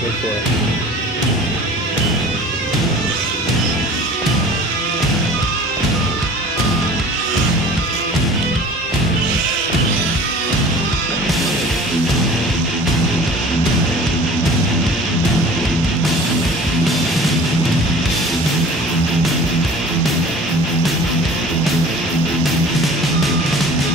Go for it.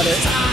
about it.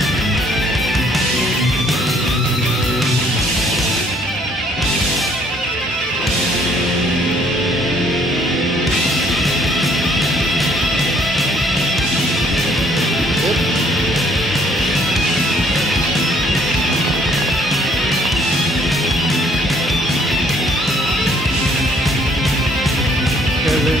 trailer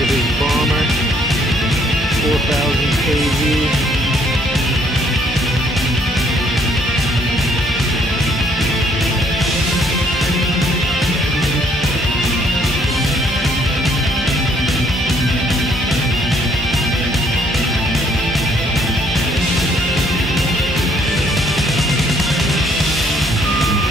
with his bomber, 4,000 kg.